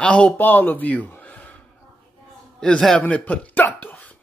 I hope all of you is having a productive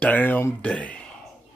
damn day.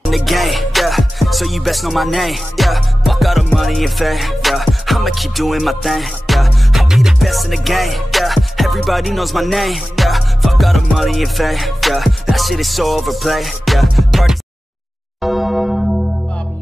In the game, yeah. So you best know my name, yeah. Fuck all the money and fame, yeah. I'ma keep doing my thing, yeah. I'll be the best in the game, yeah. Everybody knows my name, yeah. Fuck all the money and fame, yeah. That shit is so overplayed, yeah. Party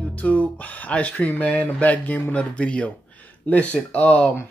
YouTube, Ice Cream Man, I'm back again with another video. Listen, um,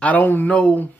I don't know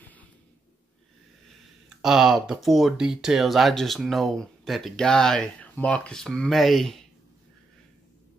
uh, the full details. I just know that the guy, Marcus Maye,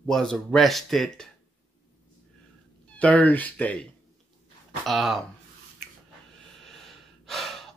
was arrested Thursday. Um,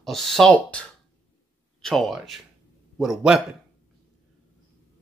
assault charge with a weapon.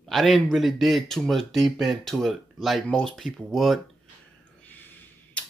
I didn't really dig too much deep into it like most people would.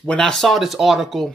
When I saw this article,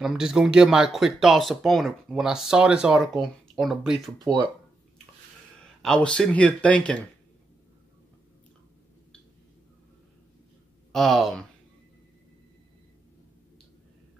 I'm just gonna give my quick thoughts upon it. When I saw this article on the Bleacher Report, I was sitting here thinking, um,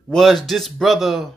was this brother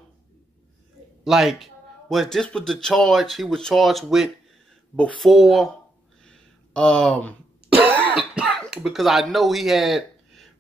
like was this was the charge he was charged with before? Um, because I know he had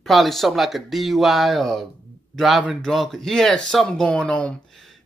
probably something like a DUI or driving drunk. He had something going on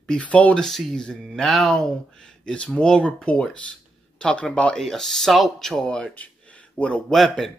before the season. Now it's more reports talking about a assault charge with a weapon.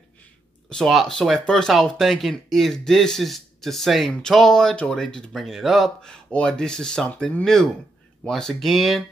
So I, so at first I was thinking, is this is the same charge, or they just bringing it up, or this is something new? Once again,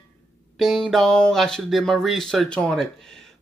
ding dong, I should have did my research on it.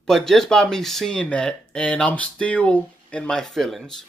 But just by me seeing that, and I'm still in my feelings,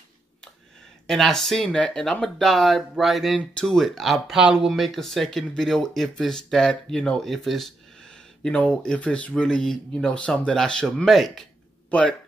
and I seen that, and I'm gonna dive right into it. I probably will make a second video if it's that, you know, if it's, you know, if it's really, you know, something that I should make. But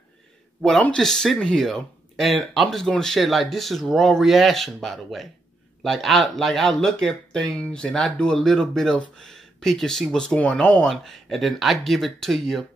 what I'm just sitting here and I'm just gonna share like this is raw reaction, by the way. Like I like I look at things and I do a little bit of peek and see what's going on, and then I give it to you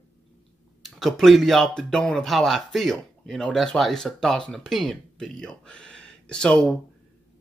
completely off the dome of how I feel. You know, that's why it's a thoughts and opinion video so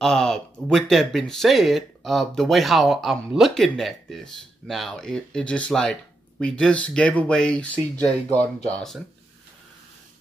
uh, with that being said, uh, the way how I'm looking at this now, it, it just like we just gave away CJ Gardner Johnson,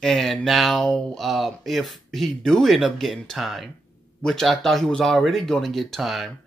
and now um, if he do end up getting time, which I thought he was already going to get time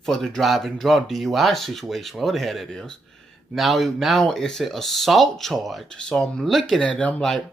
for the drive and draw DUI situation, whatever the hell it is. Now, now it's an assault charge. So I'm looking at it, I'm like,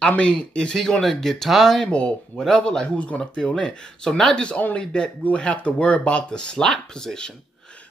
I mean, is he gonna get time or whatever? Like, who's gonna fill in? So not just only that, we'll have to worry about the slot position.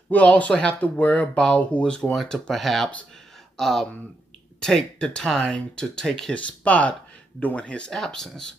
We'll also have to worry about who is going to perhaps um, take the time to take his spot during his absence.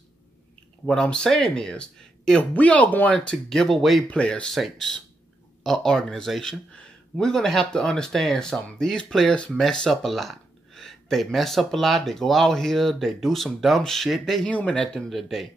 What I'm saying is, if we are going to give away players, Saints uh, organization, we're going to have to understand something. These players mess up a lot. They mess up a lot. They go out here. They do some dumb shit. They're human at the end of the day.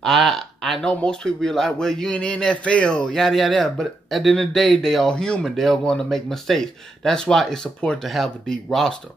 I I know most people be like, well, you in the NFL, yada yada yada. But at the end of the day, they are human. They are going to make mistakes. That's why it's important to have a deep roster,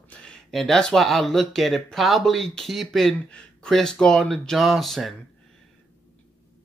and that's why I look at it probably keeping Chris Gardner Johnson.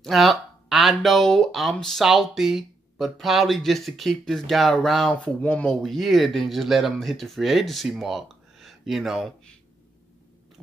Now I know I'm salty, but probably just to keep this guy around for one more year, then just let him hit the free agency mark you know,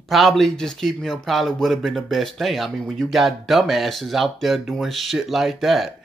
probably just keeping him probably would have been the best thing. I mean, when you got dumbasses out there doing shit like that.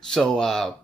So, uh,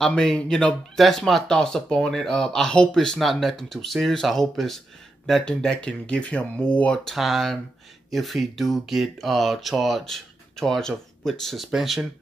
I mean, you know, that's my thoughts upon it. Uh, I hope it's not nothing too serious. I hope it's nothing that can give him more time if he do get uh charged charge of with suspension.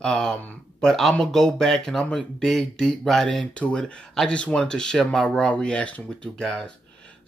Um, but I'm gonna go back and I'm gonna dig deep right into it. I just wanted to share my raw reaction with you guys.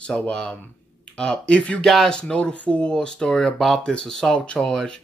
So, um, uh, if you guys know the full story about this assault charge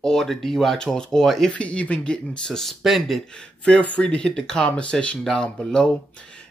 or the DUI charge, or if he even getting suspended, feel free to hit the comment section down below.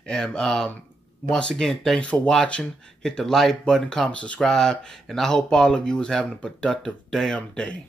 And um, once again, thanks for watching. Hit the like button, comment, subscribe, and I hope all of you is having a productive damn day.